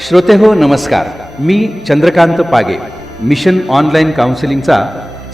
श्रोते हो नमस्कार. मी चंद्रकांत पागे मिशन ऑनलाईन काउन्सिलिंगचा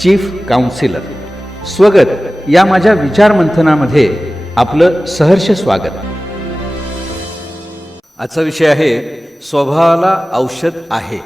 चीफ काउन्सिलर. स्वगत. या माझ्या विचारमंथनामध्ये आपलं सहर्ष स्वागत. आजचा विषय आहे स्वभावाला औषध आहे.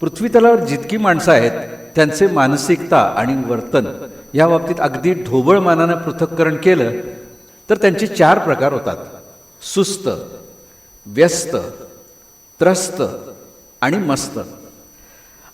पृथ्वीतलावर जितकी माणसं आहेत त्यांचे मानसिकता आणि वर्तन या बाबतीत अगदी ढोबळ मानानं पृथक्करण केलं तर त्यांचे चार प्रकार होतात. सुस्त व्यस्त त्रस्त आणि मस्त.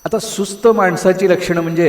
आता सुस्त माणसाची लक्षणं म्हणजे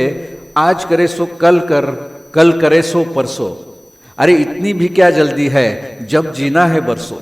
आज करे सो कल कर कल करे सो परसो. अरे इतनी भी क्या जल्दी है जब जीना है बरसो.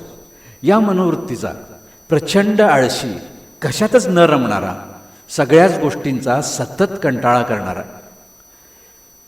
या मनोवृत्तीचा प्रचंड आळशी कशातच न रमणारा सगळ्याच गोष्टींचा सतत कंटाळा करणारा.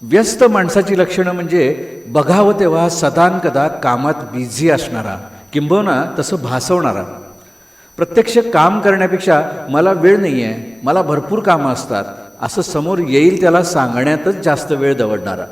व्यस्त माणसाची लक्षणं म्हणजे बघावं तेव्हा सदानकदा कामात बिझी असणारा किंबहुना तसं भासवणारा. प्रत्यक्ष काम करण्यापेक्षा मला वेळ नाही आहे मला भरपूर कामं असतात. असं समोर येईल त्याला सांगण्यातच जास्त वेळ दवडणारा.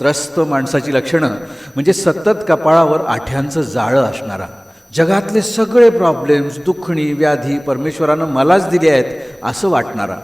त्रस्त माणसाची लक्षणं म्हणजे सतत कपाळावर आठ्यांचं जाळं असणारा. जगातले सगळे प्रॉब्लेम्स दुखणी व्याधी परमेश्वरानं मलाच दिले आहेत असं वाटणारा.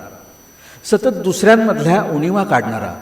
सतत दुसऱ्यांमधल्या उणीवा काढणारा.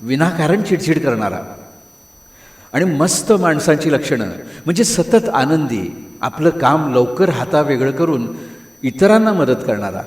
विनाकारण चिडचिड करणारा. आणि मस्त माणसांची लक्षणं म्हणजे सतत आनंदी आपलं काम लवकर हातावेगळं करून इतरांना मदत करणारा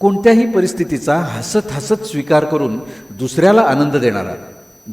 कोणत्याही परिस्थितीचा हसत हसत स्वीकार करून दुसऱ्याला आनंद देणारा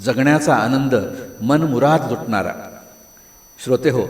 जगण्याचा आनंद मनमुराद लुटणारा. श्रोते हो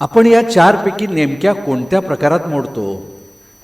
आपण या चारपैकी नेमक्या कोणत्या प्रकारात मोडतो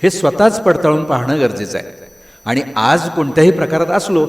हे स्वतःच पडताळून पाहणं गरजेचं आहे. आणि आज कोणत्याही प्रकारात असलो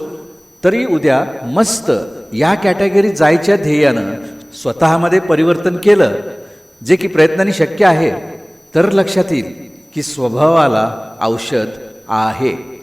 तरी उद्या मस्त या कॅटेगरीत जायच्या ध्येयानं स्वतःमध्ये परिवर्तन केलं जे की प्रयत्नांनी शक्य आहे तर लक्षात येईल की स्वभावाला औषध आहे.